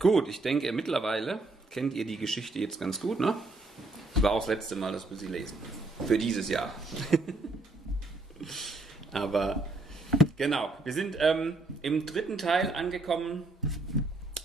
Gut, ich denke, mittlerweile kennt ihr die Geschichte jetzt ganz gut, ne? War auch das letzte Mal, dass wir sie lesen. Für dieses Jahr. Aber genau, wir sind ähm, im dritten Teil angekommen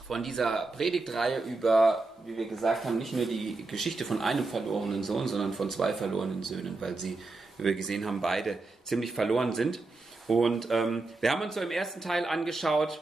von dieser Predigtreihe über, wie wir gesagt haben, nicht nur die Geschichte von einem verlorenen Sohn, sondern von zwei verlorenen Söhnen, weil sie, wie wir gesehen haben, beide ziemlich verloren sind. Und ähm, wir haben uns so im ersten Teil angeschaut,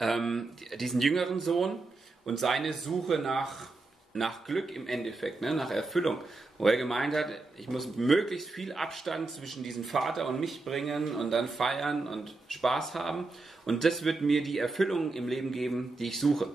ähm, diesen jüngeren Sohn und seine Suche nach, nach Glück im Endeffekt, ne, nach Erfüllung, wo er gemeint hat, ich muss möglichst viel Abstand zwischen diesem Vater und mich bringen und dann feiern und Spaß haben. Und das wird mir die Erfüllung im Leben geben, die ich suche.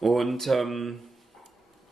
Und ähm,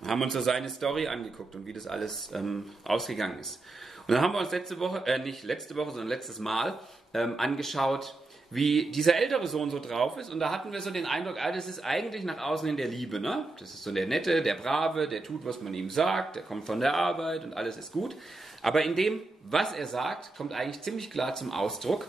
haben uns so seine Story angeguckt und wie das alles ähm, ausgegangen ist. Und dann haben wir uns letzte Woche, äh, nicht letzte Woche, sondern letztes Mal ähm, angeschaut, wie dieser ältere Sohn so drauf ist. Und da hatten wir so den Eindruck, ah, das ist eigentlich nach außen in der Liebe. Ne? Das ist so der Nette, der Brave, der tut, was man ihm sagt, der kommt von der Arbeit und alles ist gut. Aber in dem, was er sagt, kommt eigentlich ziemlich klar zum Ausdruck,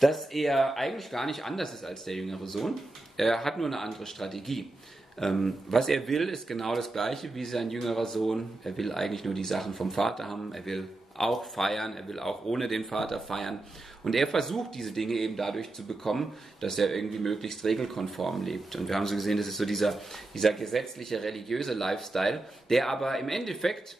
dass er eigentlich gar nicht anders ist als der jüngere Sohn. Er hat nur eine andere Strategie. Ähm, was er will, ist genau das gleiche wie sein jüngerer Sohn. Er will eigentlich nur die Sachen vom Vater haben. Er will auch feiern. Er will auch ohne den Vater feiern. Und er versucht diese Dinge eben dadurch zu bekommen, dass er irgendwie möglichst regelkonform lebt. Und wir haben so gesehen, das ist so dieser, dieser gesetzliche religiöse Lifestyle, der aber im Endeffekt,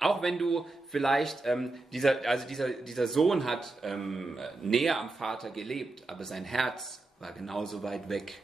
auch wenn du vielleicht, ähm, dieser, also dieser, dieser Sohn hat ähm, näher am Vater gelebt, aber sein Herz war genauso weit weg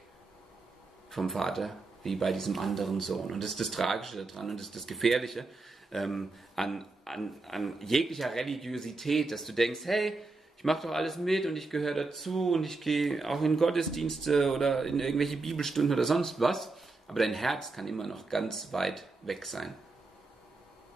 vom Vater wie bei diesem anderen Sohn. Und das ist das Tragische daran und das ist das Gefährliche ähm, an, an, an jeglicher Religiosität, dass du denkst, hey, ich mache doch alles mit und ich gehöre dazu und ich gehe auch in Gottesdienste oder in irgendwelche Bibelstunden oder sonst was. Aber dein Herz kann immer noch ganz weit weg sein.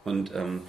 Und ähm,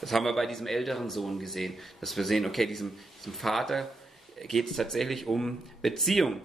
das haben wir bei diesem älteren Sohn gesehen, dass wir sehen, okay, diesem, diesem Vater geht es tatsächlich um Beziehung.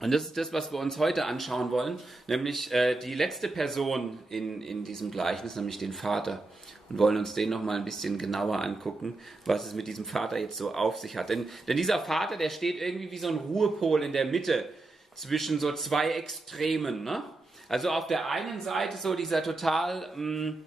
Und das ist das, was wir uns heute anschauen wollen, nämlich äh, die letzte Person in, in diesem Gleichnis, nämlich den Vater und wollen uns den nochmal ein bisschen genauer angucken, was es mit diesem Vater jetzt so auf sich hat. Denn, denn dieser Vater, der steht irgendwie wie so ein Ruhepol in der Mitte zwischen so zwei Extremen. Ne? Also auf der einen Seite so dieser total mh, mm,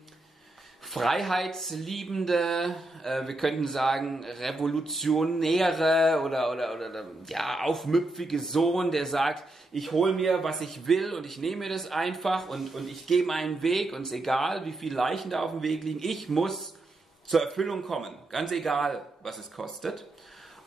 freiheitsliebende, äh, wir könnten sagen revolutionäre oder, oder, oder ja, aufmüpfige Sohn, der sagt, ich hole mir, was ich will und ich nehme mir das einfach und, und ich gehe meinen Weg und es ist egal, wie viele Leichen da auf dem Weg liegen, ich muss zur Erfüllung kommen, ganz egal, was es kostet.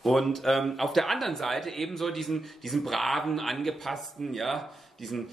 Und ähm, auf der anderen Seite ebenso diesen, diesen braven, angepassten, ja, diesen,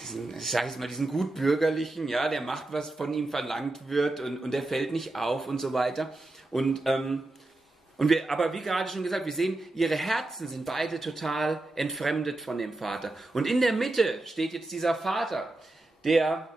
diesen ich sage jetzt mal, diesen gutbürgerlichen, ja, der macht, was von ihm verlangt wird und, und der fällt nicht auf und so weiter. Und ähm, und wir, aber wie gerade schon gesagt, wir sehen, ihre Herzen sind beide total entfremdet von dem Vater. Und in der Mitte steht jetzt dieser Vater, der,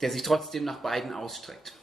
der sich trotzdem nach beiden ausstreckt.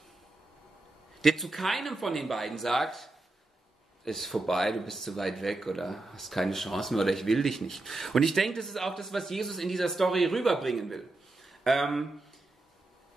Der zu keinem von den beiden sagt, ist vorbei, du bist zu weit weg oder hast keine Chance mehr oder ich will dich nicht. Und ich denke, das ist auch das, was Jesus in dieser Story rüberbringen will. Ähm,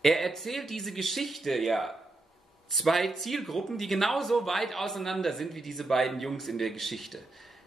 er erzählt diese Geschichte ja zwei Zielgruppen, die genauso weit auseinander sind wie diese beiden Jungs in der Geschichte.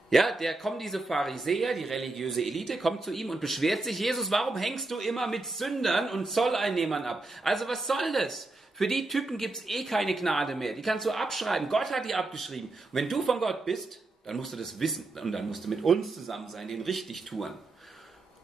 Ja, der kommen diese Pharisäer, die religiöse Elite, kommt zu ihm und beschwert sich, Jesus, warum hängst du immer mit Sündern und Zolleinnehmern ab? Also was soll das? Für die Typen gibt es eh keine Gnade mehr. Die kannst du abschreiben. Gott hat die abgeschrieben. Und wenn du von Gott bist, dann musst du das wissen. Und dann musst du mit uns zusammen sein, den richtig tun.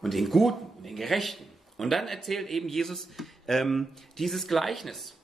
Und den Guten und den Gerechten. Und dann erzählt eben Jesus ähm, dieses Gleichnis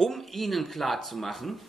um ihnen klarzumachen,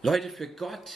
Leute, für Gott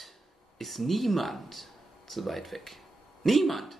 ist niemand zu weit weg. Niemand.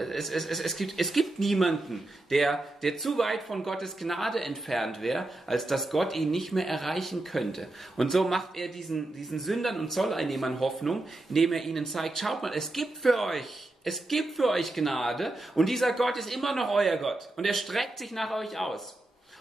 Es, es, es, es, gibt, es gibt niemanden, der, der zu weit von Gottes Gnade entfernt wäre, als dass Gott ihn nicht mehr erreichen könnte. Und so macht er diesen, diesen Sündern und Zolleinnehmern Hoffnung, indem er ihnen zeigt, schaut mal, es gibt für euch, es gibt für euch Gnade und dieser Gott ist immer noch euer Gott und er streckt sich nach euch aus.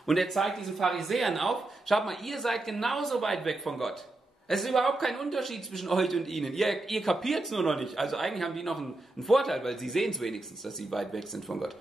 Und er zeigt diesen Pharisäern auf, schaut mal, ihr seid genauso weit weg von Gott. Es ist überhaupt kein Unterschied zwischen euch und ihnen. Ihr, ihr kapiert es nur noch nicht. Also eigentlich haben die noch einen, einen Vorteil, weil sie sehen es wenigstens, dass sie weit weg sind von Gott.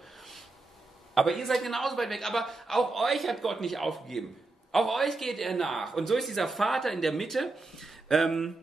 Aber ihr seid genauso weit weg. Aber auch euch hat Gott nicht aufgegeben. Auch euch geht er nach. Und so ist dieser Vater in der Mitte. Ähm,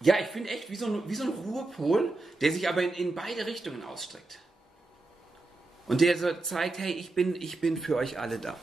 ja, ich finde echt wie so, ein, wie so ein Ruhepol, der sich aber in, in beide Richtungen ausstreckt. Und der so zeigt, hey, ich bin, ich bin für euch alle da.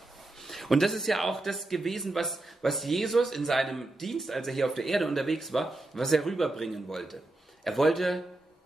Und das ist ja auch das gewesen, was, was Jesus in seinem Dienst, als er hier auf der Erde unterwegs war, was er rüberbringen wollte. Er wollte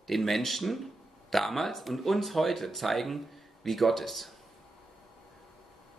den Menschen damals und uns heute zeigen, wie Gott ist.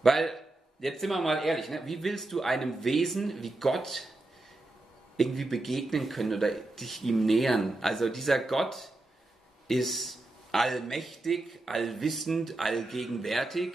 Weil, jetzt sind wir mal ehrlich, ne? wie willst du einem Wesen wie Gott irgendwie begegnen können oder dich ihm nähern? Also dieser Gott ist allmächtig, allwissend, allgegenwärtig.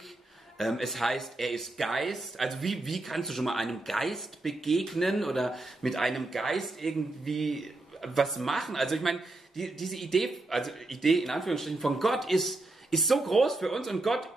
Ähm, es heißt, er ist Geist. Also wie, wie kannst du schon mal einem Geist begegnen oder mit einem Geist irgendwie was machen? Also ich meine, die, diese Idee, also Idee in Anführungsstrichen von Gott ist, ist so groß für uns und Gott,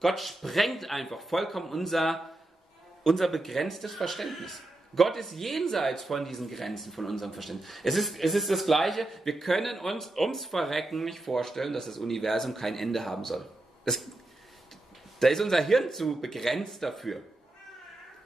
Gott sprengt einfach vollkommen unser, unser begrenztes Verständnis. Gott ist jenseits von diesen Grenzen von unserem Verständnis. Es ist, es ist das Gleiche, wir können uns ums Verrecken nicht vorstellen, dass das Universum kein Ende haben soll. Das, da ist unser Hirn zu begrenzt dafür.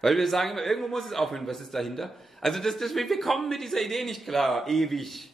Weil wir sagen immer, irgendwo muss es aufhören, was ist dahinter? Also das, das, wir kommen mit dieser Idee nicht klar, ewig.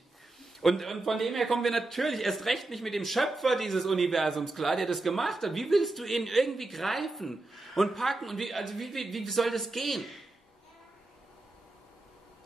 Und, und von dem her kommen wir natürlich erst recht nicht mit dem Schöpfer dieses Universums klar, der das gemacht hat. Wie willst du ihn irgendwie greifen und packen? Und wie, also wie, wie, wie soll das gehen?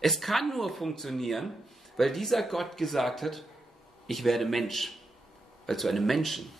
Es kann nur funktionieren, weil dieser Gott gesagt hat, ich werde Mensch. Weil zu einem Menschen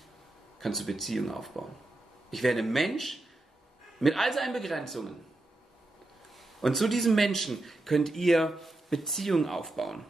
kannst du Beziehungen aufbauen. Ich werde Mensch mit all seinen Begrenzungen. Und zu diesem Menschen könnt ihr Beziehungen aufbauen.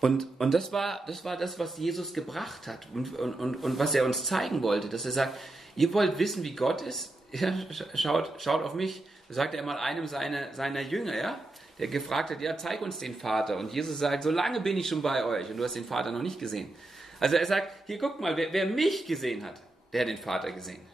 Und, und das, war, das war das, was Jesus gebracht hat und, und, und, und was er uns zeigen wollte, dass er sagt, ihr wollt wissen, wie Gott ist? Ja, schaut, schaut auf mich, sagt er mal einem seiner, seiner Jünger, ja, der gefragt hat, ja, zeig uns den Vater. Und Jesus sagt, so lange bin ich schon bei euch und du hast den Vater noch nicht gesehen. Also er sagt, hier guck mal, wer, wer mich gesehen hat, der den Vater gesehen.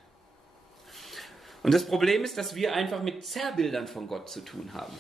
Und das Problem ist, dass wir einfach mit Zerrbildern von Gott zu tun haben.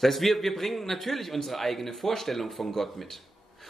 Das heißt, wir, wir bringen natürlich unsere eigene Vorstellung von Gott mit.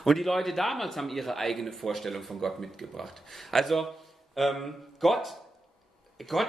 Und die Leute damals haben ihre eigene Vorstellung von Gott mitgebracht. Also ähm, Gott, Gott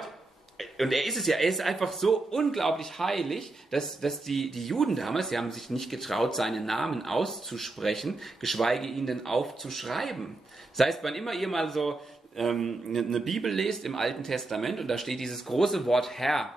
und er ist es ja, er ist einfach so unglaublich heilig, dass, dass die, die Juden damals, sie haben sich nicht getraut, seinen Namen auszusprechen, geschweige ihn denn aufzuschreiben. Das heißt, wann immer ihr mal so eine Bibel lest im Alten Testament und da steht dieses große Wort Herr,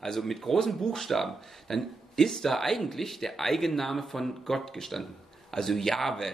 also mit großen Buchstaben, dann ist da eigentlich der Eigenname von Gott gestanden. Also Jahwe.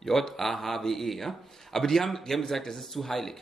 J-A-H-W-E, ja. Aber die haben, die haben gesagt, das ist zu heilig.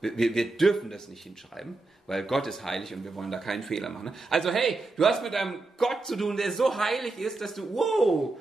Wir, wir, wir dürfen das nicht hinschreiben weil Gott ist heilig und wir wollen da keinen Fehler machen. Ne? Also hey, du hast mit einem Gott zu tun, der so heilig ist, dass du, wow,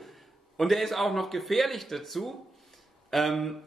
und der ist auch noch gefährlich dazu. Ähm,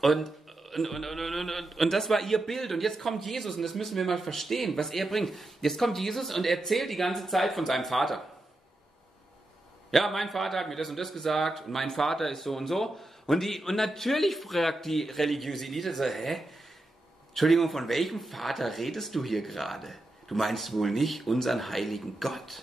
und, und, und, und, und, das war ihr Bild. Und jetzt kommt Jesus, und das müssen wir mal verstehen, was er bringt. Jetzt kommt Jesus und erzählt die ganze Zeit von seinem Vater. Ja, mein Vater hat mir das und das gesagt, und mein Vater ist so und so. Und, die, und natürlich fragt die religiöse Elite so, hä? Entschuldigung, von welchem Vater redest du hier gerade? Du meinst wohl nicht unseren heiligen Gott.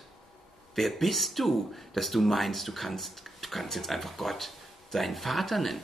Wer bist du, dass du meinst, du kannst, du kannst jetzt einfach Gott seinen Vater nennen?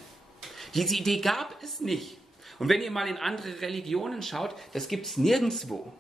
Diese Idee gab es nicht. Und wenn ihr mal in andere Religionen schaut, das gibt es nirgendwo,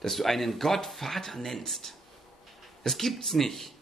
dass du einen Gott Vater nennst. Das gibt es nicht.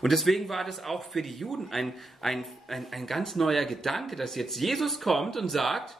Und deswegen war das auch für die Juden ein, ein, ein, ein ganz neuer Gedanke, dass jetzt Jesus kommt und sagt,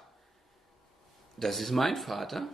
das ist mein Vater.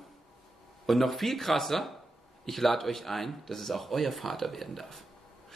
Und noch viel krasser, ich lade euch ein, dass es auch euer Vater werden darf.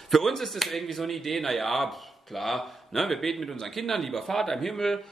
Für uns ist das irgendwie so eine Idee, naja, klar, ne, wir beten mit unseren Kindern, lieber Vater im Himmel,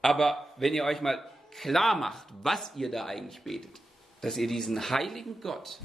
aber wenn ihr euch mal klar macht, was ihr da eigentlich betet, dass ihr diesen heiligen Gott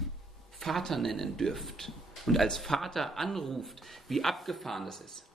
Vater nennen dürft und als Vater anruft, wie abgefahren das ist.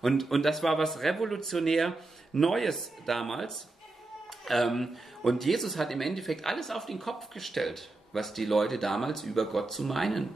Und, und das war was revolutionär Neues damals. Ähm, und Jesus hat im Endeffekt alles auf den Kopf gestellt, was die Leute damals über Gott zu meinen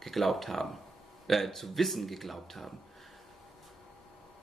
geglaubt haben, äh, zu wissen geglaubt haben.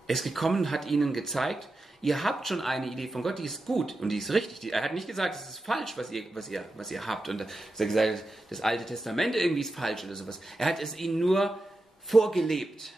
Er ist gekommen, hat ihnen gezeigt, ihr habt schon eine Idee von Gott, die ist gut und die ist richtig. Er hat nicht gesagt, es ist falsch, was ihr, was ihr, was ihr habt. Und er hat gesagt, das Alte Testament irgendwie ist falsch oder sowas. Er hat es ihnen nur vorgelebt.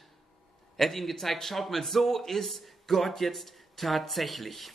Er hat ihnen gezeigt, schaut mal, so ist Gott jetzt tatsächlich.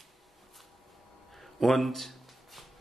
Und,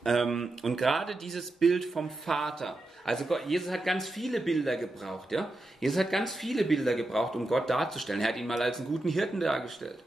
ähm, und gerade dieses Bild vom Vater Also Gott, Jesus hat ganz viele Bilder gebraucht, ja. Jesus hat ganz viele Bilder gebraucht, um Gott darzustellen. Er hat ihn mal als einen guten Hirten dargestellt,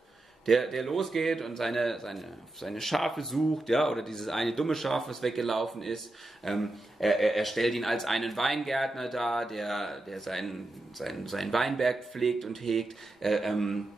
der, der losgeht und seine, seine, seine Schafe sucht, ja, oder dieses eine dumme Schaf, was weggelaufen ist. Ähm, er, er, stellt ihn als einen Weingärtner dar, der, der seinen, seinen, seinen Weinberg pflegt und hegt. Er, ähm,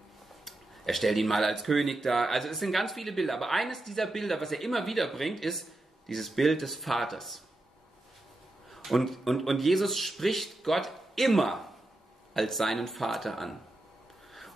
er stellt ihn mal als König dar. Also es sind ganz viele Bilder. Aber eines dieser Bilder, was er immer wieder bringt, ist dieses Bild des Vaters. Und, und, und Jesus spricht Gott immer als seinen Vater an.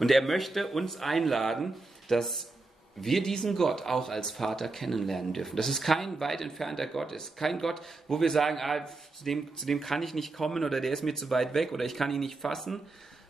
Und er möchte uns einladen, dass wir diesen Gott auch als Vater kennenlernen dürfen. Dass es kein weit entfernter Gott ist. Kein Gott, wo wir sagen, ah, zu, dem, zu dem kann ich nicht kommen oder der ist mir zu weit weg oder ich kann ihn nicht fassen.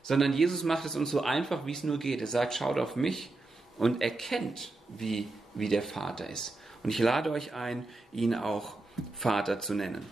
Sondern Jesus macht es uns so einfach, wie es nur geht. Er sagt, schaut auf mich und erkennt, wie, wie der Vater ist. Und ich lade euch ein, ihn auch Vater zu nennen.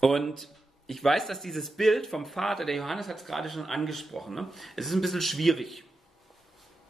Und ich weiß, dass dieses Bild vom Vater, der Johannes hat es gerade schon angesprochen, ne? es ist ein bisschen schwierig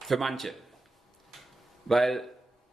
für manche. Weil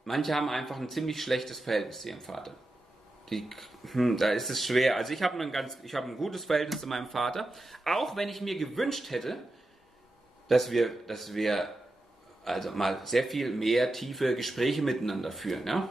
manche haben einfach ein ziemlich schlechtes Verhältnis zu ihrem Vater. Die, hm, da ist es schwer. Also ich habe ein, ganz, ein gutes Verhältnis zu meinem Vater, auch wenn ich mir gewünscht hätte, dass wir, dass wir also mal sehr viel mehr tiefe Gespräche miteinander führen. Ja?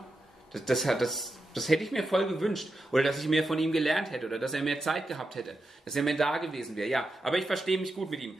Das, das, das, das hätte ich mir voll gewünscht. Oder dass ich mehr von ihm gelernt hätte. Oder dass er mehr Zeit gehabt hätte. Dass er mehr da gewesen wäre. Ja, aber ich verstehe mich gut mit ihm.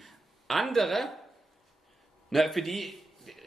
Andere, na, für die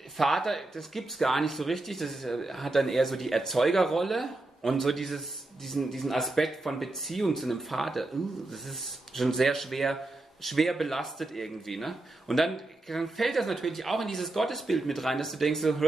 Vater, das gibt es gar nicht so richtig. Das ist, hat dann eher so die Erzeugerrolle. Und so dieses, diesen, diesen Aspekt von Beziehung zu einem Vater, uh, das ist schon sehr schwer schwer belastet irgendwie. Ne? Und dann, dann, fällt das natürlich auch in dieses Gottesbild mit rein, dass du denkst, so,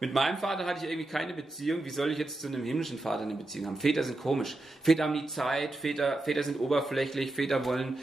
mit meinem Vater hatte ich irgendwie keine Beziehung, wie soll ich jetzt zu einem himmlischen Vater eine Beziehung haben? Väter sind komisch, Väter haben nie Zeit, Väter, Väter sind oberflächlich, Väter wollen,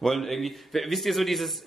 wollen irgendwie, wisst ihr so dieses,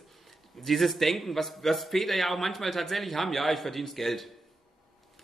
dieses Denken, was, was Väter ja auch manchmal tatsächlich haben, ja, ich verdiene Geld.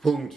Punkt.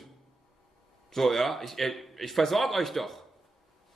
So, ja, ich, ich versorge euch doch.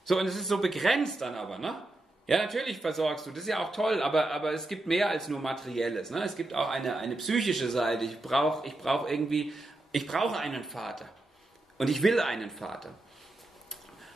So, und es ist so begrenzt dann aber, ne? Ja, natürlich versorgst du, das ist ja auch toll, aber, aber es gibt mehr als nur Materielles. Ne? Es gibt auch eine, eine psychische Seite. Ich brauche ich brauch irgendwie, ich brauche einen Vater. Und ich will einen Vater.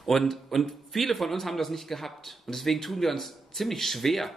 Und, und viele von uns haben das nicht gehabt. Und deswegen tun wir uns ziemlich schwer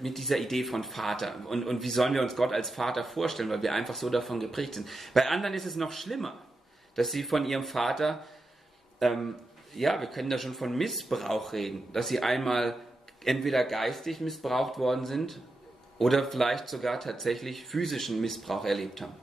mit dieser Idee von Vater. Und, und wie sollen wir uns Gott als Vater vorstellen, weil wir einfach so davon geprägt sind. Bei anderen ist es noch schlimmer, dass sie von ihrem Vater, ähm, ja, wir können da schon von Missbrauch reden, dass sie einmal entweder geistig missbraucht worden sind oder vielleicht sogar tatsächlich physischen Missbrauch erlebt haben.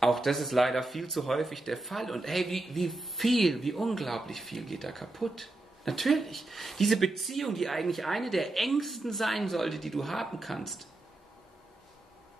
Auch das ist leider viel zu häufig der Fall. Und hey, wie, wie viel, wie unglaublich viel geht da kaputt. Natürlich. Diese Beziehung, die eigentlich eine der engsten sein sollte, die du haben kannst,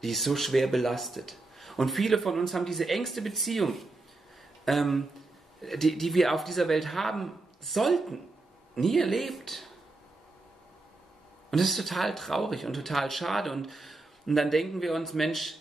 die ist so schwer belastet. Und viele von uns haben diese engste Beziehung, ähm, die, die wir auf dieser Welt haben sollten, nie erlebt. Und das ist total traurig und total schade. Und, und dann denken wir uns, Mensch,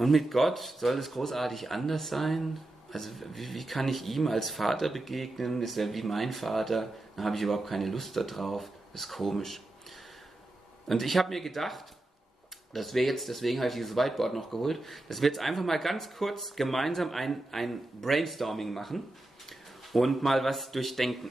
und mit Gott soll es großartig anders sein? Also wie, wie, kann ich ihm als Vater begegnen? Ist er wie mein Vater? Dann habe ich überhaupt keine Lust darauf. Das ist komisch. Und ich habe mir gedacht, dass wir jetzt, deswegen habe ich dieses Whiteboard noch geholt, dass wir jetzt einfach mal ganz kurz gemeinsam ein, ein Brainstorming machen und mal was durchdenken.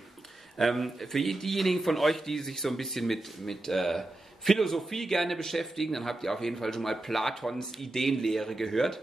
Ähm, für diejenigen von euch, die sich so ein bisschen mit, mit äh, Philosophie gerne beschäftigen, dann habt ihr auf jeden Fall schon mal Platons Ideenlehre gehört.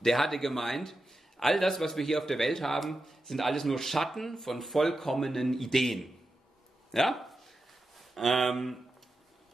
Der hatte gemeint, all das, was wir hier auf der Welt haben, sind alles nur Schatten von vollkommenen Ideen. Ja? Ähm,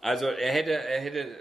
also er hätte, er hätte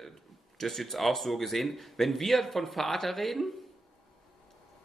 das jetzt auch so gesehen. Wenn wir von Vater reden,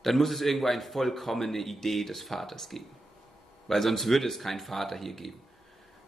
dann muss es irgendwo eine vollkommene Idee des Vaters geben weil sonst würde es keinen Vater hier geben.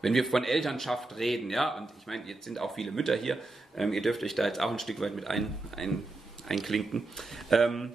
Wenn wir von Elternschaft reden, ja, und ich meine, jetzt sind auch viele Mütter hier, ähm, ihr dürft euch da jetzt auch ein Stück weit mit ein, ein, einklinken, ähm,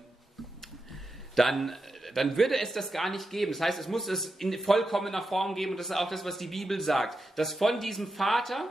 dann, dann würde es das gar nicht geben. Das heißt, es muss es in vollkommener Form geben, und das ist auch das, was die Bibel sagt, dass von diesem Vater,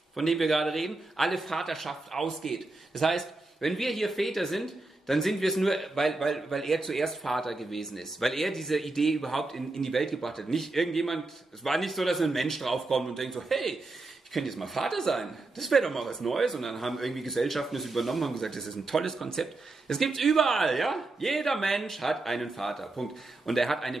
von dem wir gerade reden, alle Vaterschaft ausgeht. Das heißt, wenn wir hier Väter sind, dann sind wir es nur, weil, weil, weil er zuerst Vater gewesen ist, weil er diese Idee überhaupt in, in die Welt gebracht hat. Nicht irgendjemand, es war nicht so, dass ein Mensch draufkommt und denkt so, hey, ich könnte jetzt mal Vater sein. Das wäre doch mal was Neues. Und dann haben irgendwie Gesellschaften das übernommen und gesagt, das ist ein tolles Konzept. Das gibt es überall, ja? Jeder Mensch hat einen Vater. Punkt. Und er hat eine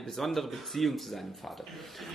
besondere Beziehung zu seinem Vater.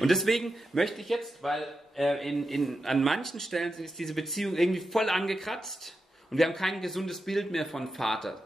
Und deswegen möchte ich jetzt, weil äh, in, in, an manchen Stellen ist diese Beziehung irgendwie voll angekratzt und wir haben kein gesundes Bild mehr von Vater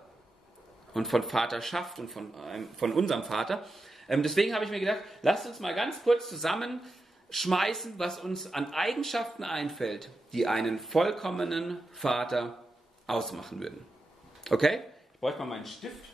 und von Vaterschaft und von, ähm, von unserem Vater. Ähm, deswegen habe ich mir gedacht, lasst uns mal ganz kurz zusammen schmeißen, was uns an Eigenschaften einfällt, die einen vollkommenen Vater ausmachen würden. Okay? Ich bräuchte mal meinen Stift.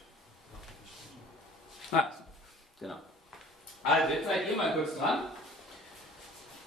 Ah, genau. Also, jetzt seid ihr mal kurz dran.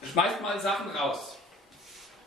Schmeißt mal Sachen raus.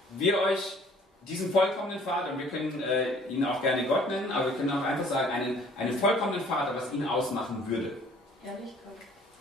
Wir euch diesen vollkommenen Vater, und wir können äh, ihn auch gerne Gott nennen, aber wir können auch einfach sagen, einen, einen vollkommenen Vater, was ihn ausmachen würde. Ehrlichkeit.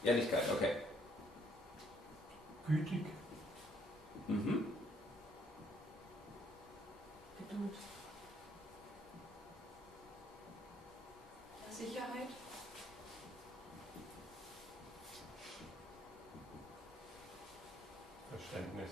Ehrlichkeit, okay. Gütig. Mhm. Geduld. Sicherheit. Verständnis.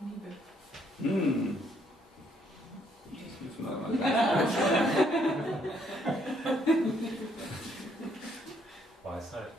Liebe. Hm. Das müssen wir mal ganz Weisheit.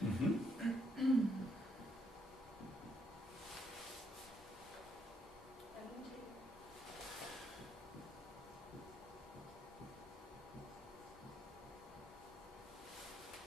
mhm.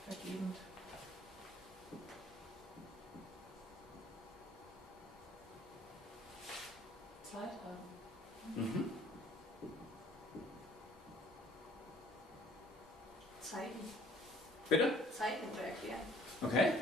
Vergebend. Zeit haben. Mhm. Zeiten. Bitte? Zeiten zu erklären. Okay.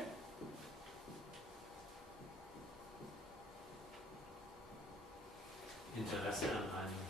Interesse an einem.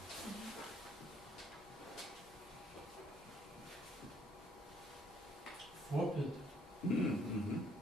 Vorbild. Mhm.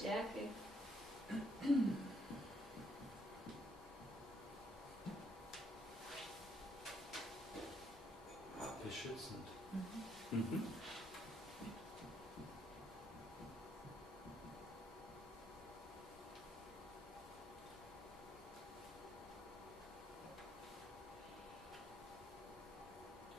Stärke. Beschützend. Mhm.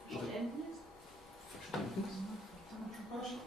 Verständnis. Verständnis.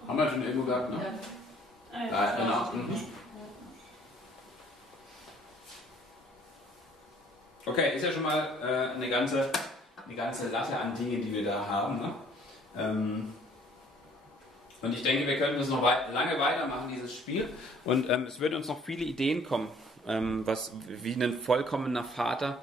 Haben wir schon irgendwo gehabt, ne? Ah, Ja, genau. Mhm. Okay, ist ja schon mal äh, eine, ganze, eine ganze Latte an Dingen, die wir da haben. Ne? Ähm, und ich denke, wir können das noch wei lange weitermachen, dieses Spiel. Und ähm, es würden uns noch viele Ideen kommen, ähm, was, wie ein vollkommener Vater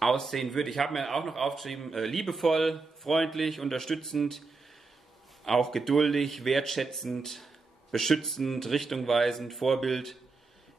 aussehen würde. Ich habe mir auch noch aufgeschrieben, äh, liebevoll, freundlich, unterstützend, auch geduldig, wertschätzend, beschützend, richtungweisend, Vorbild.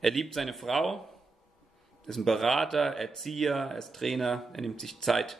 Er liebt seine Frau, ist ein Berater, Erzieher, er ist Trainer, er nimmt sich Zeit.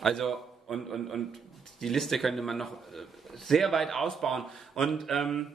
Also, und, und, und die Liste könnte man noch äh, sehr weit ausbauen. Und ähm,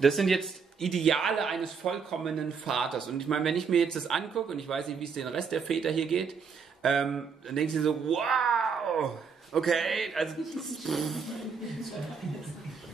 das sind jetzt Ideale eines vollkommenen Vaters. Und ich meine, wenn ich mir jetzt das angucke, und ich weiß nicht, wie es den Rest der Väter hier geht, ähm, dann denkst du so, wow, okay, also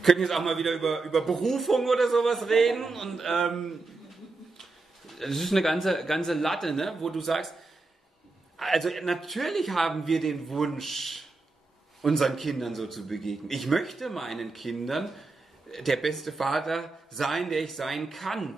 können jetzt auch mal wieder über, über Berufung oder sowas reden. Und ähm, das ist eine ganze, ganze Latte, ne? wo du sagst, also natürlich haben wir den Wunsch, unseren Kindern so zu begegnen. Ich möchte meinen Kindern der beste Vater sein, der ich sein kann.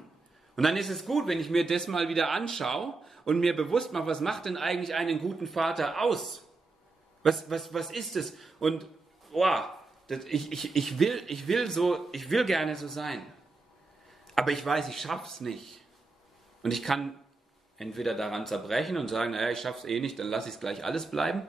Und dann ist es gut, wenn ich mir das mal wieder anschaue und mir bewusst mache, was macht denn eigentlich einen guten Vater aus? Was, was, was ist es? Und wow, das, ich, ich, ich, will, ich, will so, ich will gerne so sein. Aber ich weiß, ich schaff's nicht. Und ich kann entweder daran zerbrechen und sagen, naja, ich schaff's eh nicht, dann lasse ich es gleich alles bleiben.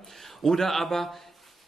Oder aber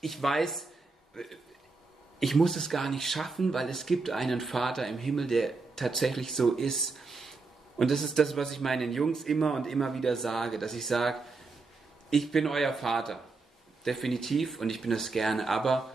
ich weiß, ich muss es gar nicht schaffen, weil es gibt einen Vater im Himmel, der tatsächlich so ist. Und das ist das, was ich meinen Jungs immer und immer wieder sage, dass ich sage, ich bin euer Vater, definitiv, und ich bin es gerne, aber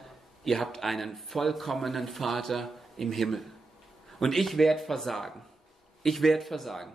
ihr habt einen vollkommenen Vater im Himmel. Und ich werde versagen. Ich werde versagen.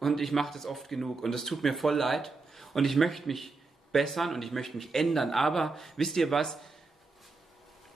Und ich mache das oft genug. Und es tut mir voll leid. Und ich möchte mich bessern und ich möchte mich ändern. Aber wisst ihr was?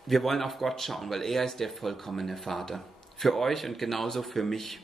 Wir wollen auf Gott schauen, weil er ist der vollkommene Vater. Für euch und genauso für mich.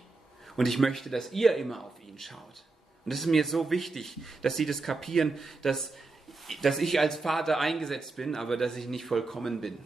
Und ich möchte, dass ihr immer auf ihn schaut. Und das ist mir so wichtig, dass sie das kapieren, dass, dass ich als Vater eingesetzt bin, aber dass ich nicht vollkommen bin.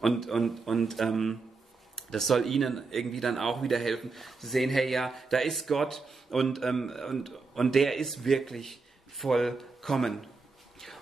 Und, und, und ähm, das soll ihnen irgendwie dann auch wieder helfen, zu sehen, hey ja, da ist Gott und, ähm, und, und der ist wirklich vollkommen.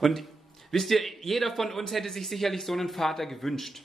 Und wisst ihr, jeder von uns hätte sich sicherlich so einen Vater gewünscht.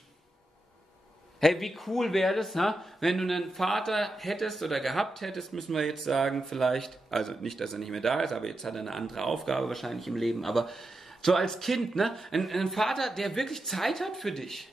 Hey, wie cool wäre das, ha? wenn du einen Vater hättest oder gehabt hättest, müssen wir jetzt sagen, vielleicht, also nicht, dass er nicht mehr da ist, aber jetzt hat er eine andere Aufgabe wahrscheinlich im Leben, aber so als Kind, ne? ein, ein Vater, der wirklich Zeit hat für dich.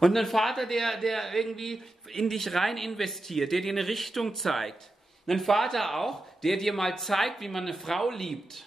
Und ein Vater, der, der irgendwie in dich rein investiert, der dir eine Richtung zeigt. Ein Vater auch, der dir mal zeigt, wie man eine Frau liebt.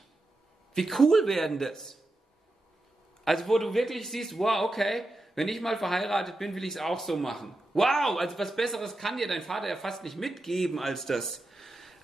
Wie cool werden das? Also wo du wirklich siehst, wow, okay, wenn ich mal verheiratet bin, will ich es auch so machen. Wow, also was Besseres kann dir dein Vater ja fast nicht mitgeben als das.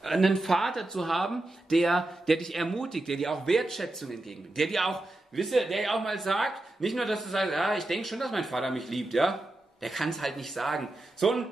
Einen Vater zu haben, der, der dich ermutigt, der dir auch Wertschätzung entgegenbringt, der dir auch, wisse, der dir auch mal sagt, nicht nur, dass du sagst, ja, ich denke schon, dass mein Vater mich liebt, ja. Der kann es halt nicht sagen. So ein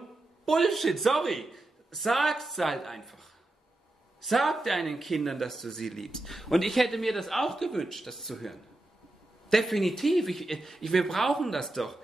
Bullshit, sorry. Sag's halt einfach. Sag deinen Kindern, dass du sie liebst. Und ich hätte mir das auch gewünscht, das zu hören. Definitiv, ich, ich, wir brauchen das doch.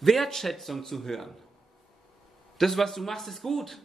Wertschätzung zu hören. Das, was du machst, ist gut.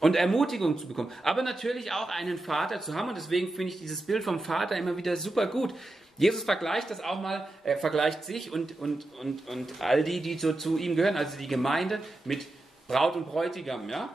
Und Ermutigung zu bekommen. Aber natürlich auch einen Vater zu haben. Und deswegen finde ich dieses Bild vom Vater immer wieder super gut. Jesus vergleicht das auch mal, er vergleicht sich und, und, und, und all die, die so zu ihm gehören, also die Gemeinde, mit Braut und Bräutigam. Ja?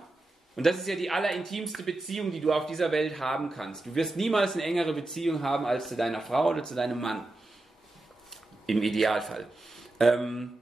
Und das ist ja die allerintimste Beziehung, die du auf dieser Welt haben kannst. Du wirst niemals eine engere Beziehung haben als zu deiner Frau oder zu deinem Mann. Im Idealfall. Ähm,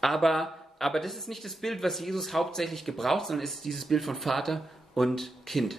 aber, aber das ist nicht das Bild, was Jesus hauptsächlich gebraucht, sondern es ist dieses Bild von Vater und Kind.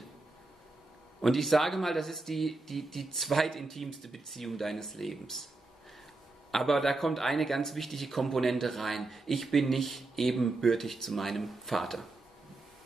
Und ich sage mal, das ist die, die, die zweitintimste Beziehung deines Lebens. Aber da kommt eine ganz wichtige Komponente rein. Ich bin nicht ebenbürtig zu meinem Vater,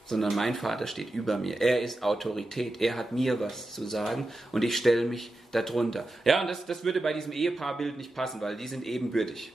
sondern mein Vater steht über mir. Er ist Autorität. Er hat mir was zu sagen und ich stelle mich darunter. Ja, und das, das würde bei diesem Ehepaarbild nicht passen, weil die sind ebenbürtig,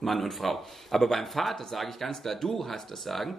Mann und Frau. Aber beim Vater sage ich ganz klar, du hast das Sagen.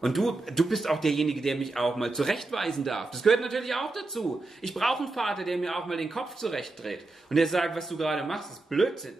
Und du, du bist auch derjenige, der mich auch mal zurechtweisen darf. Das gehört natürlich auch dazu. Ich brauche einen Vater, der mir auch mal den Kopf zurechtdreht. Und der sagt, was du gerade machst, ist Blödsinn.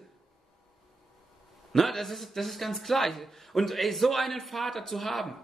Na, das ist, das ist ganz klar. Und ey, so einen Vater zu haben.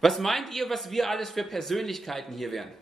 Was meint ihr, was wir alles für Persönlichkeiten hier wären?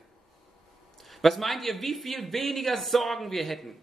Was meint ihr, wie viel weniger Sorgen wir hätten?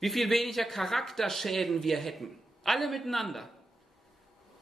Wie viel weniger Charakterschäden wir hätten? Alle miteinander.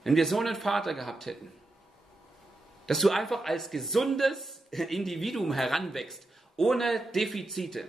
Wenn wir so einen Vater gehabt hätten. Dass du einfach als gesundes Individuum heranwächst, ohne Defizite.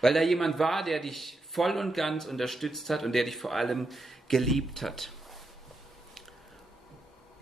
Weil da jemand war, der dich voll und ganz unterstützt hat und der dich vor allem geliebt hat.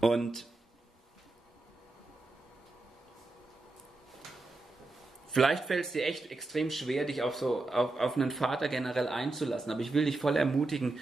Und Vielleicht fällt es dir echt extrem schwer, dich auf, so, auf, auf einen Vater generell einzulassen. Aber ich will dich voll ermutigen,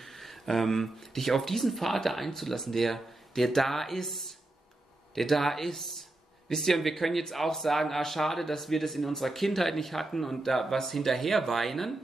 ähm, dich auf diesen Vater einzulassen, der, der da ist. Der da ist. Wisst ihr, und wir können jetzt auch sagen, ah, schade, dass wir das in unserer Kindheit nicht hatten und da was hinterher weinen.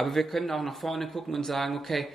Aber wir können auch nach vorne gucken und sagen, okay,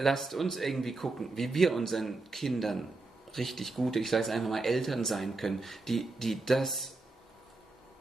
lasst uns irgendwie gucken, wie wir unseren Kindern richtig gute, ich sage es einfach mal, Eltern sein können, die, die das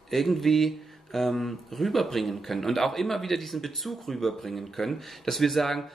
irgendwie ähm, rüberbringen können und auch immer wieder diesen Bezug rüberbringen können, dass wir sagen,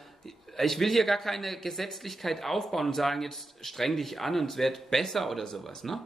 ich will hier gar keine Gesetzlichkeit aufbauen und sagen, jetzt streng dich an und es wird besser oder sowas, ne?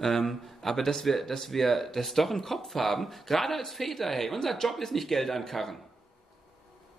Ähm, aber dass wir, dass wir das doch im Kopf haben, gerade als Väter, hey, unser Job ist nicht Geld ankarren.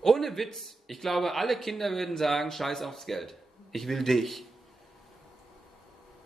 Ohne Witz, ich glaube, alle Kinder würden sagen, scheiß aufs Geld. Ich will dich.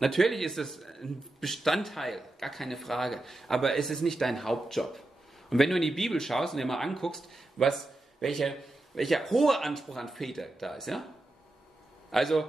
Natürlich ist es ein Bestandteil, gar keine Frage, aber es ist nicht dein Hauptjob. Und wenn du in die Bibel schaust und dir mal anguckst, was, welcher, welcher hohe Anspruch an Väter da ist, ja? Also,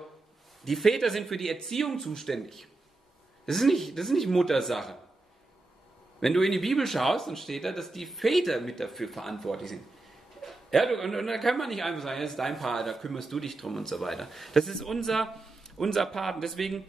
die Väter sind für die Erziehung zuständig. Das ist nicht, das ist nicht Muttersache. Wenn du in die Bibel schaust, dann steht da, dass die Väter mit dafür verantwortlich sind. Ja, du, und, und da kann man nicht einfach sagen, das ist dein Part, da kümmerst du dich drum und so weiter. Das ist unser, unser Part. Und deswegen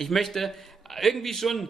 ich möchte irgendwie schon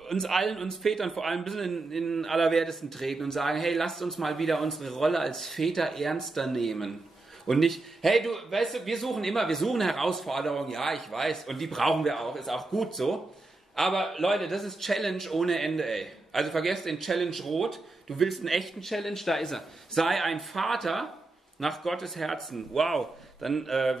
uns allen, uns Vätern vor allem ein bisschen in, in Allerwertesten treten und sagen, hey, lasst uns mal wieder unsere Rolle als Väter ernster nehmen. Und nicht, hey, du, weißt du, wir suchen immer, wir suchen Herausforderungen, ja, ich weiß, und die brauchen wir auch, ist auch gut so. Aber Leute, das ist Challenge ohne Ende, ey. Also vergesst den Challenge Rot. Du willst einen echten Challenge, da ist er. Sei ein Vater nach Gottes Herzen. Wow dann äh,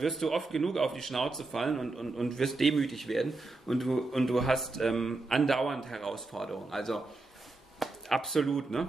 wirst du oft genug auf die Schnauze fallen und, und, und wirst demütig werden und du, und du hast ähm, andauernd Herausforderungen. Also absolut, ne?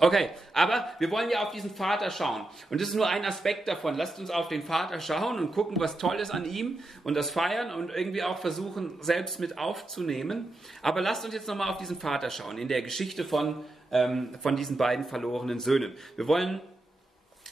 Okay, aber wir wollen ja auf diesen Vater schauen. Und das ist nur ein Aspekt davon. Lasst uns auf den Vater schauen und gucken, was toll ist an ihm und das feiern und irgendwie auch versuchen, selbst mit aufzunehmen. Aber lasst uns jetzt nochmal auf diesen Vater schauen, in der Geschichte von, ähm, von diesen beiden verlorenen Söhnen. Wir wollen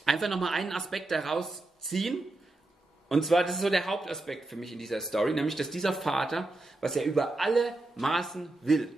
einfach nochmal einen Aspekt daraus ziehen. Und zwar, das ist so der Hauptaspekt für mich in dieser Story, nämlich, dass dieser Vater, was er über alle Maßen will,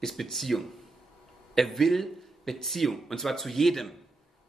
ist Beziehung. Er will Beziehung. Und zwar zu jedem.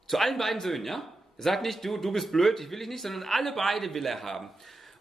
Zu allen beiden Söhnen, ja? Er sagt nicht, du, du bist blöd, ich will dich nicht, sondern alle beide will er haben.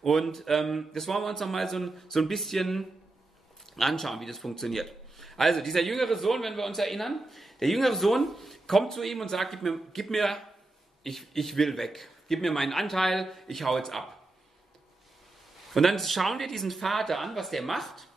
Und ähm, das wollen wir uns nochmal so so ein bisschen anschauen, wie das funktioniert. Also, dieser jüngere Sohn, wenn wir uns erinnern, der jüngere Sohn kommt zu ihm und sagt, gib mir, gib mir ich, ich will weg gib mir meinen Anteil, ich hau jetzt ab. Und dann schauen wir diesen Vater an, was der macht.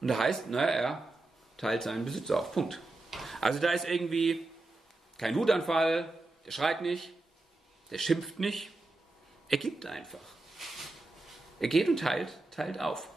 Und da heißt, naja, er teilt seinen Besitz auf. Punkt. Also da ist irgendwie kein Wutanfall, der schreit nicht, der schimpft nicht, er gibt einfach. Er geht und teilt, teilt auf.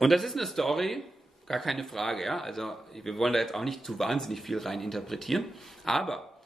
Und das ist eine Story, gar keine Frage, ja. Also wir wollen da jetzt auch nicht zu wahnsinnig viel rein interpretieren, aber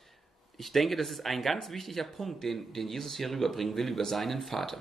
ich denke, das ist ein ganz wichtiger Punkt, den, den Jesus hier rüberbringen will über seinen Vater.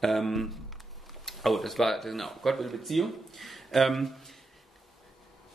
Ähm, oh, das war, genau, Gott will Beziehung. Ähm,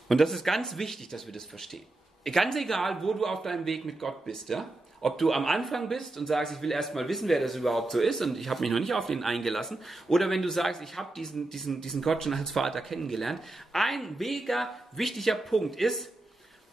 und das ist ganz wichtig, dass wir das verstehen. Ganz egal, wo du auf deinem Weg mit Gott bist, ja? Ob du am Anfang bist und sagst, ich will erst mal wissen, wer das überhaupt so ist und ich habe mich noch nicht auf den eingelassen, oder wenn du sagst, ich habe diesen, diesen, diesen Gott schon als Vater kennengelernt, ein mega wichtiger Punkt ist,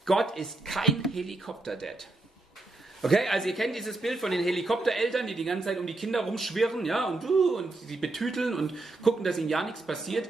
Gott ist kein Helikopter-Dad. Okay, also ihr kennt dieses Bild von den Helikoptereltern, die die ganze Zeit um die Kinder rumschwirren, ja, und, uh, und sie betüteln und gucken, dass ihnen ja nichts passiert.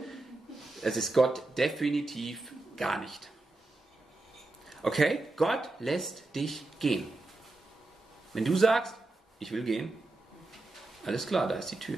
Es ist Gott definitiv gar nicht. Okay, Gott lässt dich gehen. Wenn du sagst, ich will gehen, alles klar, da ist die Tür.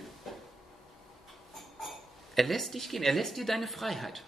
Er lässt dich gehen, er lässt dir deine Freiheit.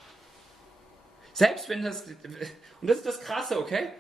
Selbst wenn das, und das ist das Krasse, okay?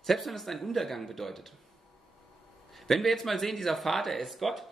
Selbst wenn das dein Untergang bedeutet. Wenn wir jetzt mal sehen, dieser Vater, er ist Gott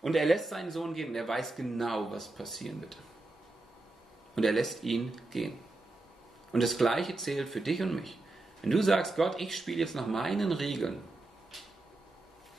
und er lässt seinen Sohn gehen und er weiß genau, was passieren wird. Und er lässt ihn gehen. Und das Gleiche zählt für dich und mich. Wenn du sagst, Gott, ich spiele jetzt nach meinen Regeln,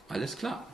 alles klar.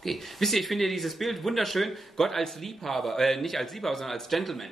Okay. Wisst ihr, ich finde dieses Bild wunderschön. Gott als Liebhaber, äh, nicht als Liebhaber, sondern als Gentleman.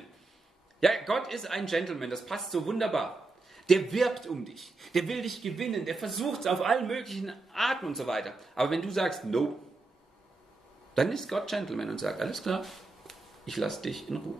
Ja, Gott ist ein Gentleman, das passt so wunderbar. Der wirbt um dich. Der will dich gewinnen. Der versucht es auf allen möglichen Arten und so weiter. Aber wenn du sagst, no, dann ist Gott Gentleman und sagt, alles klar, ich lasse dich in Ruhe.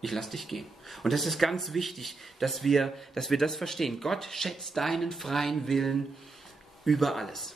Ich lasse dich gehen. Und das ist ganz wichtig, dass wir, dass wir das verstehen. Gott schätzt deinen freien Willen über alles.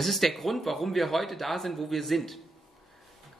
Das ist der Grund, warum wir heute da sind, wo wir sind.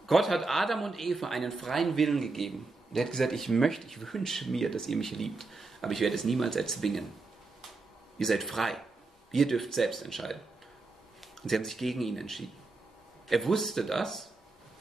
Gott hat Adam und Eva einen freien Willen gegeben. Er hat gesagt, ich möchte, ich wünsche mir, dass ihr mich liebt, aber ich werde es niemals erzwingen. Ihr seid frei. Ihr dürft selbst entscheiden. Und sie haben sich gegen ihn entschieden. Er wusste das,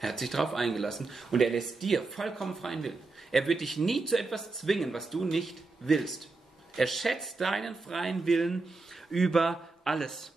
er hat sich darauf eingelassen und er lässt dir vollkommen freien Willen. Er wird dich nie zu etwas zwingen, was du nicht willst. Er schätzt deinen freien Willen über alles.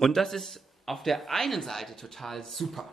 Und das ist auf der einen Seite total super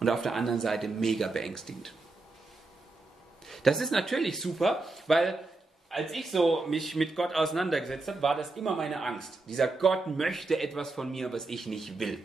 und auf der anderen Seite mega beängstigend. Das ist natürlich super, weil als ich so mich mit Gott auseinandergesetzt habe, war das immer meine Angst. Dieser Gott möchte etwas von mir, was ich nicht will.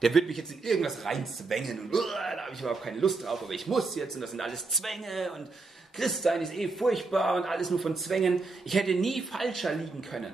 Der wird mich jetzt in irgendwas reinzwängen und uh, da habe ich überhaupt keine Lust drauf, aber ich muss jetzt und das sind alles Zwänge und Christsein ist eh furchtbar und alles nur von Zwängen. Ich hätte nie falscher liegen können.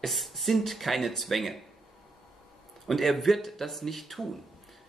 Es sind keine Zwänge. Und er wird das nicht tun.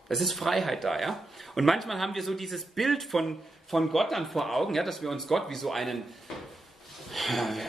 Es ist Freiheit da, ja. Und manchmal haben wir so dieses Bild von, von Gott dann vor Augen, ja, dass wir uns Gott wie so einen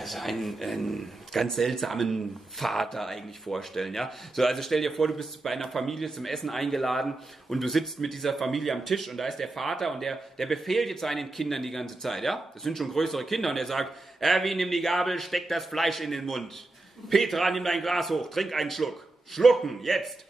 also einen, einen ganz seltsamen Vater eigentlich vorstellen. Ja? So, also stell dir vor, du bist bei einer Familie zum Essen eingeladen und du sitzt mit dieser Familie am Tisch und da ist der Vater und der, der befehlt jetzt seinen Kindern die ganze Zeit. Ja? Das sind schon größere Kinder und er sagt, Erwin, nimm die Gabel, steck das Fleisch in den Mund. Petra, nimm dein Glas hoch, trink einen Schluck. Schlucken, jetzt.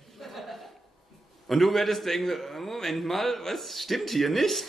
Und du würdest denken, Moment mal, was stimmt hier nicht?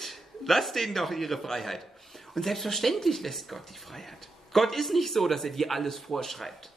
Lass denen doch ihre Freiheit. Und selbstverständlich lässt Gott die Freiheit. Gott ist nicht so, dass er dir alles vorschreibt.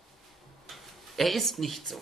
Er ist nicht so.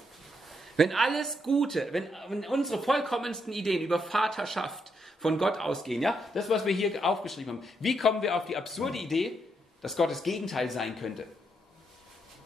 Wenn alles Gute, wenn, wenn unsere vollkommensten Ideen über Vaterschaft von Gott ausgehen, ja, das, was wir hier aufgeschrieben haben, wie kommen wir auf die absurde Idee, dass Gott das Gegenteil sein könnte?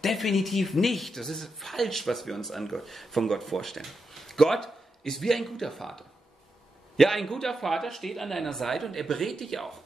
Definitiv nicht. Das ist falsch, was wir uns Gott, von Gott vorstellen. Gott ist wie ein guter Vater. Ja, ein guter Vater steht an deiner Seite und er berät dich auch.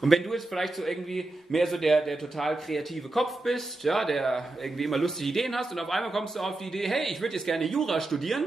Und wenn du jetzt vielleicht so irgendwie mehr so der, der total kreative Kopf bist, ja, der irgendwie immer lustige Ideen hast und auf einmal kommst du auf die Idee, hey, ich würde jetzt gerne Jura studieren,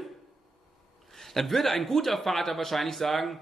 dann würde ein guter Vater wahrscheinlich sagen,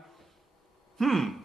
hm,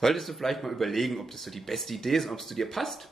solltest du vielleicht mal überlegen, ob das so die beste Idee ist und ob es zu dir passt.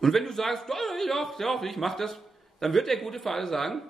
Und wenn du sagst, doch, doch, doch, ich mach das, dann wird der gute Vater sagen,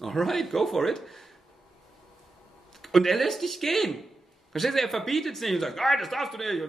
alright, go for it. Und er lässt dich gehen. Verstehst du? Er verbietet es nicht und sagt, nein, das darfst du nicht.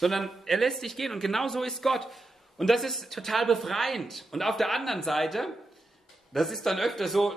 Sondern er lässt dich gehen und genau so ist Gott. Und das ist total befreiend. Und auf der anderen Seite, das ist dann öfter so,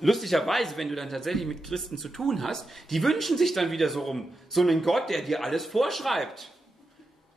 lustigerweise, wenn du dann tatsächlich mit Christen zu tun hast, die wünschen sich dann wieder so um so einen Gott, der dir alles vorschreibt.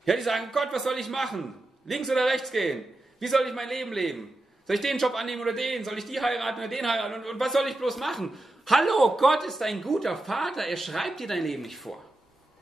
Ja, die sagen, Gott, was soll ich machen? Links oder rechts gehen? Wie soll ich mein Leben leben? Soll ich den Job annehmen oder den? Soll ich die heiraten oder den heiraten? Und, und was soll ich bloß machen? Hallo, Gott ist ein guter Vater. Er schreibt dir dein Leben nicht vor.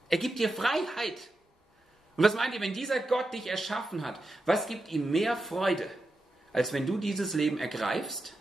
Er gibt dir Freiheit. Und was meint ihr, wenn dieser Gott dich erschaffen hat, was gibt ihm mehr Freude, als wenn du dieses Leben ergreifst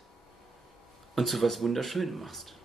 und zu was Wunderschönem machst?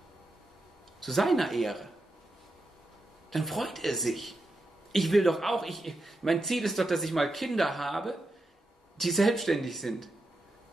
Zu seiner Ehre. Dann freut er sich. Ich will doch auch, ich, mein Ziel ist doch, dass ich mal Kinder habe, die selbstständig sind,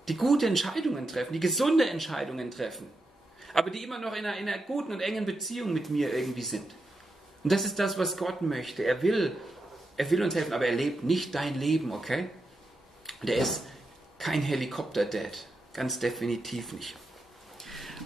die gute Entscheidungen treffen, die gesunde Entscheidungen treffen aber die immer noch in einer, in einer guten und engen Beziehung mit mir irgendwie sind. Und das ist das, was Gott möchte. Er will, er will uns helfen, aber er lebt nicht dein Leben, okay? Und er ist kein Helikopter-Dad, ganz definitiv nicht.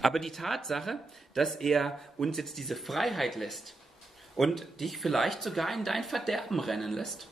Aber die Tatsache, dass er uns jetzt diese Freiheit lässt und dich vielleicht sogar in dein Verderben rennen lässt,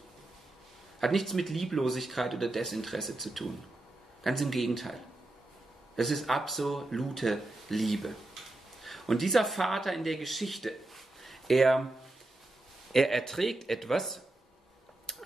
hat nichts mit Lieblosigkeit oder Desinteresse zu tun. Ganz im Gegenteil. Das ist absolute Liebe. Und dieser Vater in der Geschichte, er, er erträgt etwas,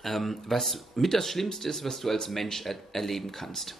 ähm, was mit das Schlimmste ist, was du als Mensch er erleben kannst.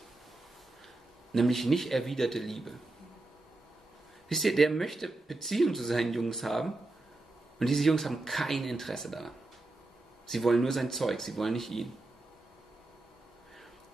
Nämlich nicht erwiderte Liebe. Wisst ihr, der möchte Beziehung zu seinen Jungs haben und diese Jungs haben kein Interesse daran. Sie wollen nur sein Zeug, sie wollen nicht ihn.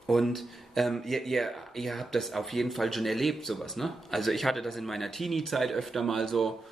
Und ähm, ihr, ihr, ihr habt das auf jeden Fall schon erlebt, sowas, ne? Also ich hatte das in meiner Teenie-Zeit öfter mal so,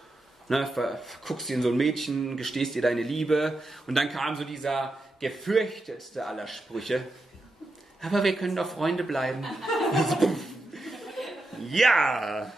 ne, guckst dir in so ein Mädchen, gestehst dir deine Liebe und dann kam so dieser gefürchtetste aller Sprüche. Aber wir können doch Freunde bleiben. ja!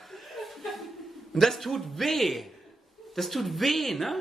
Und das tut weh. Das tut weh, ne?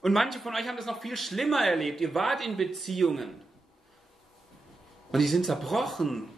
Und manche von euch haben das noch viel schlimmer erlebt. Ihr wart in Beziehungen und die sind zerbrochen.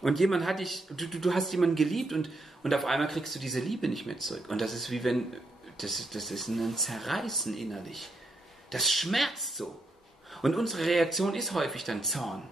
Und jemand hat dich, du, du hast jemanden geliebt und, und auf einmal kriegst du diese Liebe nicht mehr zurück. Und das ist wie wenn, das, das ist ein Zerreißen innerlich. Das schmerzt so. Und unsere Reaktion ist häufig dann Zorn.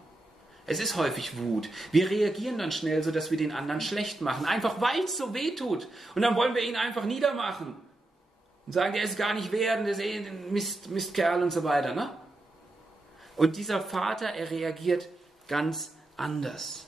Es ist häufig Wut. Wir reagieren dann schnell so, dass wir den anderen schlecht machen. Einfach weil es so weh tut. Und dann wollen wir ihn einfach niedermachen. Und sagen, der ist gar nicht wert, der ist eh ein Mist, Mistkerl und so weiter. Ne? Und dieser Vater, er reagiert ganz anders.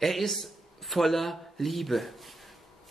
Er ist voller Liebe.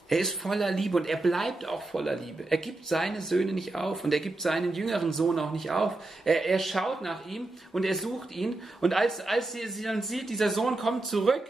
Er ist voller Liebe und er bleibt auch voller Liebe. Er gibt seine Söhne nicht auf und er gibt seinen jüngeren Sohn auch nicht auf. Er, er schaut nach ihm und er sucht ihn. Und als, als sie, sie dann sieht, dieser Sohn kommt zurück,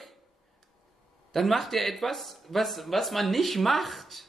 dann macht er etwas, was, was man nicht macht.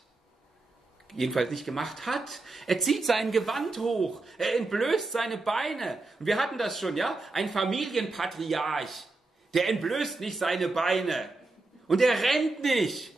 Jedenfalls nicht gemacht hat. Er zieht sein Gewand hoch. Er entblößt seine Beine. Und wir hatten das schon, ja? Ein Familienpatriarch. Der entblößt nicht seine Beine. Und der rennt nicht.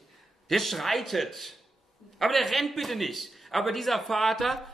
Der schreitet. Aber der rennt bitte nicht. Aber dieser Vater,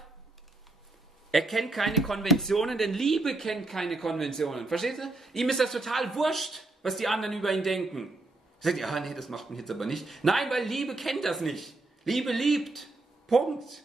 Er kennt keine Konventionen, denn Liebe kennt keine Konventionen. Versteht ihr? Ihm ist das total wurscht, was die anderen über ihn denken. Er sagt, ja, nee, das macht mich jetzt aber nicht. Nein, weil Liebe kennt das nicht. Liebe liebt. Punkt.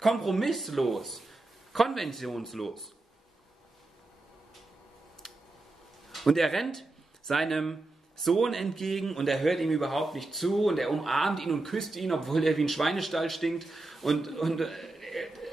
Kompromisslos. Konventionslos. Und er rennt seinem Sohn entgegen und er hört ihm überhaupt nicht zu und er umarmt ihn und küsst ihn, obwohl er wie ein Schweinestall stinkt. Und, und äh,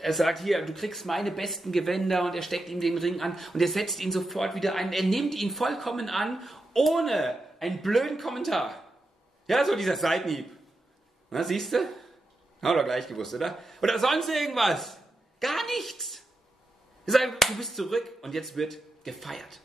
er sagt hier, du kriegst meine besten Gewänder und er steckt ihm den Ring an und er setzt ihn sofort wieder ein. Er nimmt ihn vollkommen an, ohne einen blöden Kommentar. Ja, so dieser Seitenhieb. Na, siehst du? Haben wir gleich gewusst, oder? Oder sonst irgendwas. Gar nichts. Du bist zurück und jetzt wird gefeiert.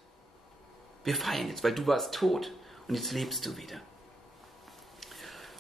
Wir feiern jetzt, weil du warst tot und jetzt lebst du wieder.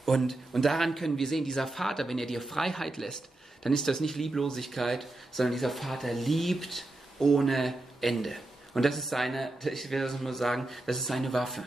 Und, und daran können wir sehen, dieser Vater, wenn er dir Freiheit lässt, dann ist das nicht Lieblosigkeit, sondern dieser Vater liebt ohne Ende. Und das ist seine, ich will das nur sagen, das ist seine Waffe.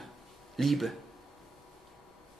Liebe.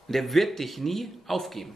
Und er wird dich nie aufgeben.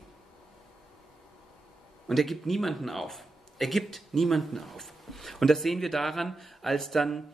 Und er gibt niemanden auf. Er gibt niemanden auf. Und das sehen wir daran, als dann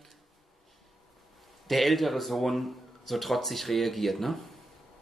der ältere Sohn so trotzig reagiert. Ne?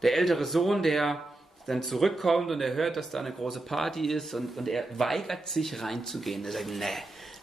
Der ältere Sohn, der dann zurückkommt und er hört, dass da eine große Party ist und, und er weigert sich reinzugehen. Er sagt, nee,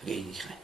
gehe ich nicht rein.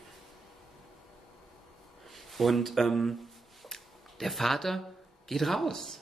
Und ähm, der Vater geht raus.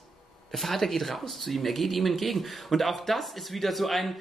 Der Vater geht raus zu ihm, er geht ihm entgegen. Und auch das ist wieder so ein,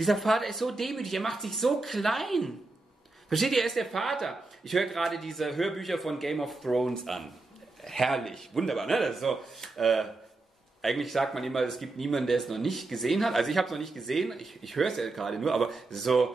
dieser Vater ist so demütig, er macht sich so klein. Versteht ihr, er ist der Vater. Ich höre gerade diese Hörbücher von Game of Thrones an. Herrlich, wunderbar, ne? Das ist so, äh, eigentlich sagt man immer, es gibt niemanden, der es noch nicht gesehen hat. Also ich habe es noch nicht gesehen, ich, ich höre es ja gerade nur, aber so,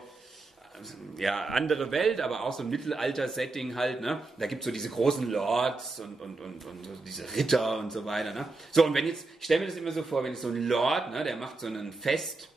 ja, andere Welt, aber auch so ein Mittelalter-Setting halt, ne? Da gibt es so diese großen Lords und, und, und, und diese Ritter und so weiter, ne? So, und wenn jetzt, ich stelle mir das immer so vor, wenn jetzt so ein Lord, ne, der macht so ein Fest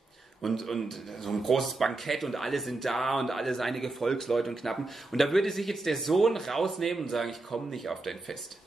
und, und so ein großes Bankett und alle sind da und alle seine Gefolgsleute und Knappen. Und da würde sich jetzt der Sohn rausnehmen und sagen, ich komme nicht auf dein Fest.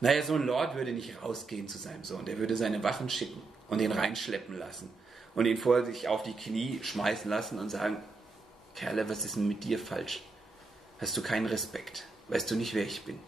Naja, so ein Lord würde nicht rausgehen zu seinem Sohn. Der würde seine Wachen schicken und ihn reinschleppen lassen und ihn vor sich auf die Knie schmeißen lassen und sagen, Kerle, was ist denn mit dir falsch? Hast du keinen Respekt? Weißt du nicht, wer ich bin?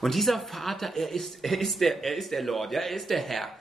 Und dieser Vater, er ist, er ist, der, er ist der Lord, ja, er ist der Herr.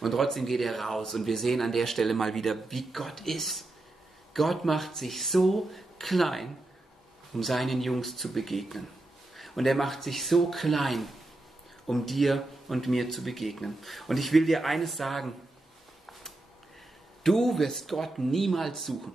Und trotzdem geht er raus und wir sehen an der Stelle mal wieder, wie Gott ist. Gott macht sich so klein, um seinen Jungs zu begegnen. Und er macht sich so klein, um dir und mir zu begegnen. Und ich will dir eines sagen. Du wirst Gott niemals suchen,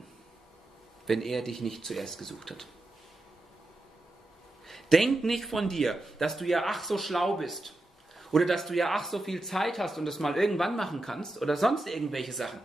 wenn er dich nicht zuerst gesucht hat. Denk nicht von dir, dass du ja ach so schlau bist oder dass du ja ach so viel Zeit hast und das mal irgendwann machen kannst oder sonst irgendwelche Sachen.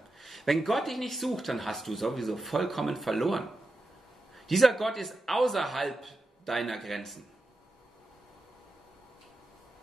Wenn Gott dich nicht sucht, dann hast du sowieso vollkommen verloren. Dieser Gott ist außerhalb deiner Grenzen.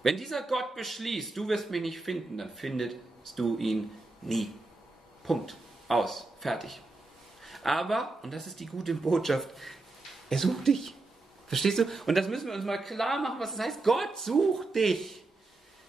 Wenn dieser Gott beschließt, du wirst mich nicht finden, dann findest du ihn nie. Punkt. Aus. Fertig. Aber, und das ist die gute Botschaft, er sucht dich. Verstehst du? Und das müssen wir uns mal klar machen, was das heißt. Gott sucht dich.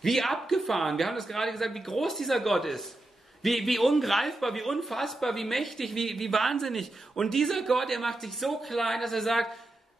Wie abgefahren. Wir haben das gerade gesagt, wie groß dieser Gott ist. Wie, wie ungreifbar, wie unfassbar, wie mächtig, wie, wie wahnsinnig. Und dieser Gott, er macht sich so klein, dass er sagt,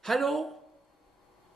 hallo,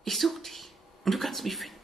ich suche dich und du kannst mich finden.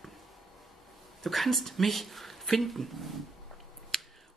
Du kannst mich finden.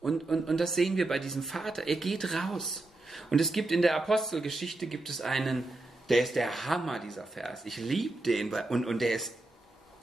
Und, und, und das sehen wir bei diesem Vater. Er geht raus. Und es gibt in der Apostelgeschichte gibt es einen, der ist der Hammer, dieser Vers. Ich liebe den. Und, und der, ist,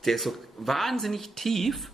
der ist so wahnsinnig tief.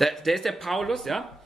Der, der ist der Paulus, ja.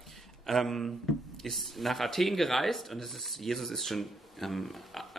Ähm, ist nach Athen gereist und es ist, Jesus ist schon ähm,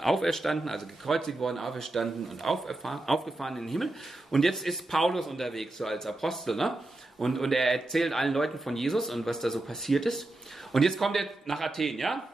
auferstanden, also gekreuzigt worden, auferstanden und aufgefahren in den Himmel. Und jetzt ist Paulus unterwegs, so als Apostel. Ne? Und, und er erzählt allen Leuten von Jesus und was da so passiert ist. Und jetzt kommt er nach Athen, ja?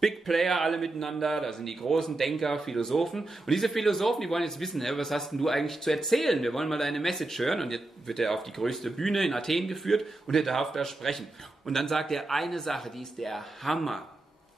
Big Player alle miteinander, da sind die großen Denker, Philosophen. Und diese Philosophen, die wollen jetzt wissen, hey, was hast denn du eigentlich zu erzählen? Wir wollen mal deine Message hören. Und jetzt wird er auf die größte Bühne in Athen geführt und er darf da sprechen. Und dann sagt er eine Sache, die ist der Hammer,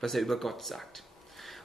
was er über Gott sagt.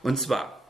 Und zwar,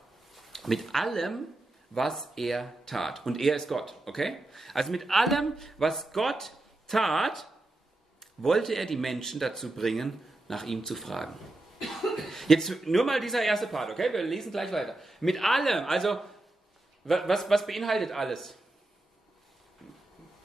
mit allem, was er tat. Und er ist Gott, okay? Also mit allem, was Gott tat, wollte er die Menschen dazu bringen, nach ihm zu fragen. Jetzt nur mal dieser erste Part, okay? Wir lesen gleich weiter. Mit allem, also wa- was, was beinhaltet alles?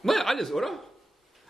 Na, alles, oder?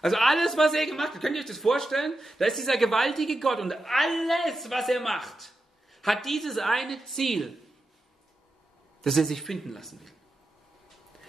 Also alles, was er gemacht hat, könnt ihr euch das vorstellen? Da ist dieser gewaltige Gott und alles, was er macht, hat dieses eine Ziel, dass er sich finden lassen will.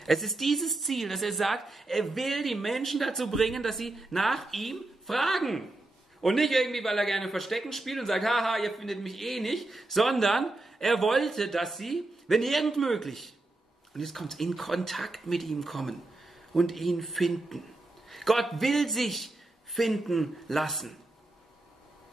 Es ist dieses Ziel, dass er sagt, er will die Menschen dazu bringen, dass sie nach ihm fragen. Und nicht irgendwie, weil er gerne Verstecken spielt und sagt, haha, ihr findet mich eh nicht, sondern er wollte, dass sie, wenn irgend möglich, und jetzt kommt in Kontakt mit ihm kommen und ihn finden. Gott will sich finden lassen.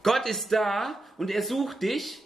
Gott ist da und er sucht dich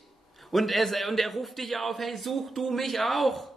und er, und er ruft dich auf, hey, such du mich auch.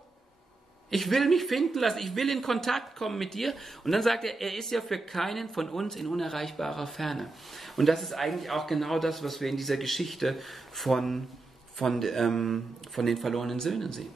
Ich will mich finden lassen, ich will in Kontakt kommen mit dir. Und dann sagt er, er ist ja für keinen von uns in unerreichbarer Ferne. Und das ist eigentlich auch genau das, was wir in dieser Geschichte von, von, ähm, von den verlorenen Söhnen sehen.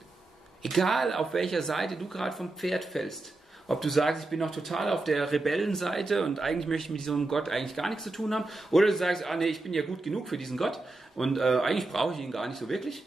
Egal auf welcher Seite du gerade vom Pferd fällst, ob du sagst, ich bin noch total auf der Rebellenseite und eigentlich möchte ich mit diesem Gott eigentlich gar nichts zu tun haben, oder du sagst, ah nee, ich bin ja gut genug für diesen Gott und äh, eigentlich brauche ich ihn gar nicht so wirklich.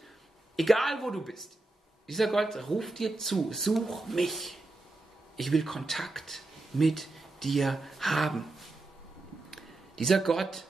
Egal wo du bist, dieser Gott ruft dir zu, such mich. Ich will Kontakt mit dir haben. Dieser Gott,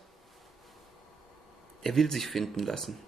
er will sich finden lassen.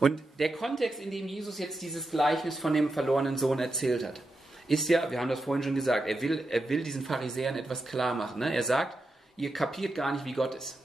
Und der Kontext, in dem Jesus jetzt dieses Gleichnis von dem verlorenen Sohn erzählt hat, ist ja, wir haben das vorhin schon gesagt, er will, er will diesen Pharisäern etwas klar machen. Ne? Er sagt, ihr kapiert gar nicht, wie Gott ist.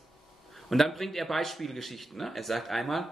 Und dann bringt er Beispielgeschichten. Ne? Er sagt einmal,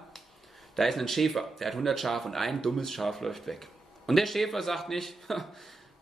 da ist ein Schäfer, der hat 100 Schafe und ein dummes Schaf läuft weg. Und der Schäfer sagt nicht,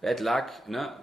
Bad Luck, ne?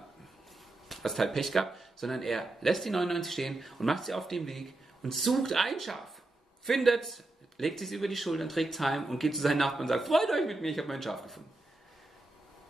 hast halt Pech gehabt, sondern er lässt die 99 stehen und macht sie auf dem Weg und sucht ein Schaf, findet, legt sich über die Schultern, trägt es heim und geht zu seinen Nachbarn und sagt, freut euch mit mir, ich habe mein Schaf gefunden.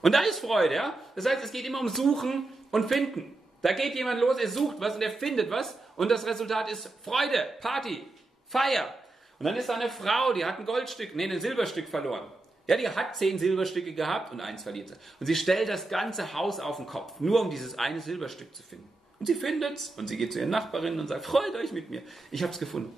Und da ist Freude, ja? Das heißt, es geht immer um Suchen und Finden. Da geht jemand los, er sucht was und er findet was und das Resultat ist Freude, Party, Feier. Und dann ist da eine Frau, die hat ein Goldstück, nee, ein Silberstück verloren. Ja, die hat zehn Silberstücke gehabt und eins verliert sie. Und sie stellt das ganze Haus auf den Kopf, nur um dieses eine Silberstück zu finden. Und sie findet's und sie geht zu ihren Nachbarinnen und sagt, freut euch mit mir, ich hab's gefunden.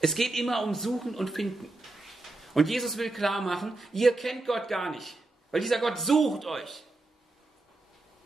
Es geht immer um Suchen und Finden. Und Jesus will klar machen, ihr kennt Gott gar nicht, weil dieser Gott sucht euch.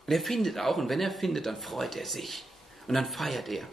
Und er findet auch und wenn er findet, dann freut er sich und dann feiert er.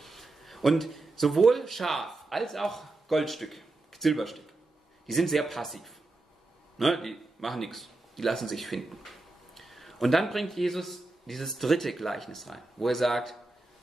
Und sowohl Schaf als auch Goldstück, Silberstück, die sind sehr passiv. Ne, die machen nichts, die lassen sich finden. Und dann bringt Jesus dieses dritte Gleichnis rein, wo er sagt,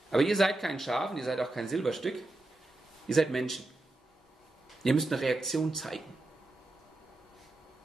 aber ihr seid kein Schaf und ihr seid auch kein Silberstück, ihr seid Menschen. Ihr müsst eine Reaktion zeigen.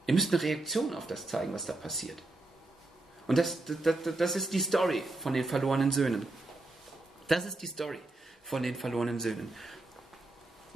Ihr müsst eine Reaktion auf das zeigen, was da passiert. Und das, das, das ist die Story von den verlorenen Söhnen. Das ist die Story von den verlorenen Söhnen.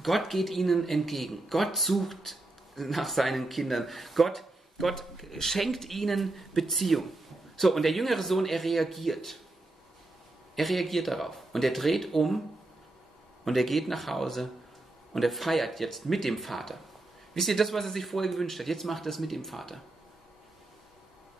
Gott geht ihnen entgegen. Gott sucht nach seinen Kindern. Gott, Gott schenkt ihnen Beziehung. So, und der jüngere Sohn, er reagiert. Er reagiert darauf. Und er dreht um und er geht nach Hause und er feiert jetzt mit dem Vater. Wisst ihr, das, was er sich vorher gewünscht hat, jetzt macht er es mit dem Vater.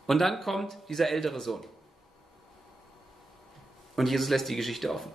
Und dann kommt dieser ältere Sohn. Und Jesus lässt die Geschichte offen.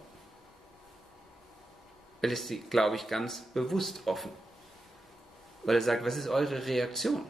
Lässt sie, glaube ich, ganz bewusst offen. Weil er sagt, was ist eure Reaktion?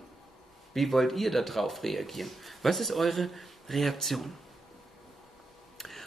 Wie wollt ihr darauf reagieren? Was ist eure Reaktion?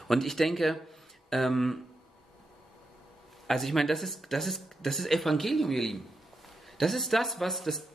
Und ich denke, ähm, also ich meine, das ist, das, ist, das ist Evangelium, ihr Lieben. Das ist das, was, das,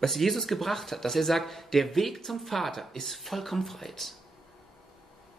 was Jesus gebracht hat, dass er sagt, der Weg zum Vater ist vollkommen frei.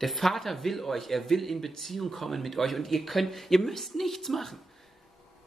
Der Vater will euch, er will in Beziehung kommen mit euch und ihr könnt, ihr müsst nichts machen,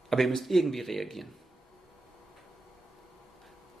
aber ihr müsst irgendwie reagieren.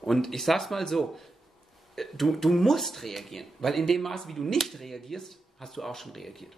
Und ich sag's mal so, du, du musst reagieren, weil in dem Maße, wie du nicht reagierst, hast du auch schon reagiert.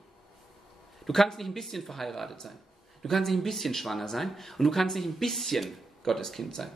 Du kannst nicht ein bisschen verheiratet sein. Du kannst nicht ein bisschen schwanger sein und du kannst nicht ein bisschen Gottes Kind sein.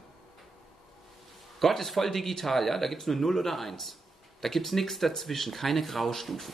Gott ist voll digital, ja, da gibt es nur 0 oder 1. Da gibt es nichts dazwischen, keine Graustufen.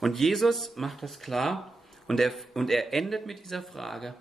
Und Jesus macht das klar und er, und er endet mit dieser Frage,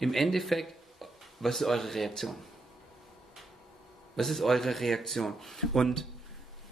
im Endeffekt, was ist eure Reaktion? Was ist eure Reaktion? Und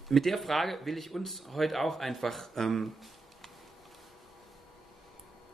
mit der Frage will ich uns heute auch einfach ähm,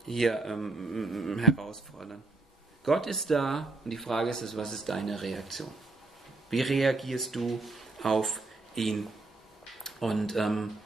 hier ähm, herausfordern. Gott ist da und die Frage ist, was ist deine Reaktion? Wie reagierst du auf ihn. Und ähm,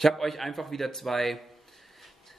ich habe euch einfach wieder zwei,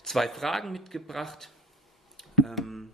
zwei Fragen mitgebracht. Ähm,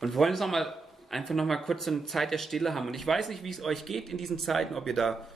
und wir wollen jetzt noch mal, einfach noch mal kurz so eine Zeit der Stille haben. Und ich weiß nicht, wie es euch geht in diesen Zeiten, ob ihr da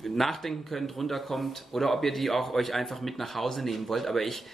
nachdenken könnt, runterkommt oder ob ihr die auch euch einfach mit nach Hause nehmen wollt. Aber ich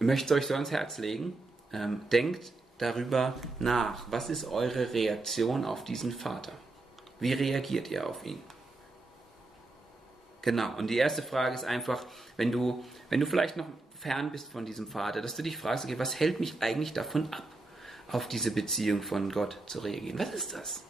möchte es euch so ans Herz legen. Ähm, denkt darüber nach. Was ist eure Reaktion auf diesen Vater? Wie reagiert ihr auf ihn? Genau. Und die erste Frage ist einfach, wenn du, wenn du vielleicht noch fern bist von diesem Vater, dass du dich fragst, okay, was hält mich eigentlich davon ab, auf diese Beziehung von Gott zu reagieren? Was ist das?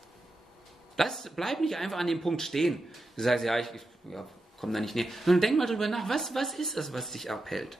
Das bleib nicht einfach an dem Punkt stehen. Du sagst, ja, ich, ich ja, komme da nicht näher. Sondern denk mal drüber nach, was, was ist es, was dich abhält?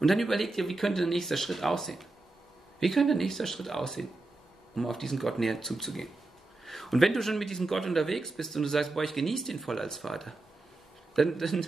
Und dann überleg dir, wie könnte der nächste Schritt aussehen? Wie könnte der nächste Schritt aussehen, um auf diesen Gott näher zuzugehen? Und wenn du schon mit diesem Gott unterwegs bist und du sagst, boah, ich genieße ihn voll als Vater, dann, dann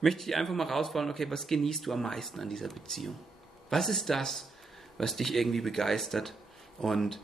möchte ich einfach mal rausfallen, okay, was genießt du am meisten an dieser Beziehung? Was ist das, was dich irgendwie begeistert? Und,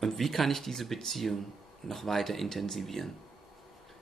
und wie kann ich diese Beziehung noch weiter intensivieren?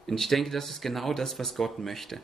Und ich denke, das ist genau das, was Gott möchte.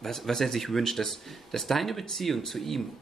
Was, was er sich wünscht, dass, dass deine Beziehung zu ihm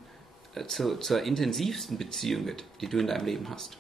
äh, zu, zur intensivsten Beziehung wird, die du in deinem Leben hast.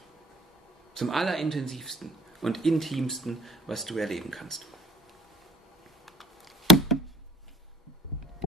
Zum allerintensivsten und intimsten, was du erleben kannst.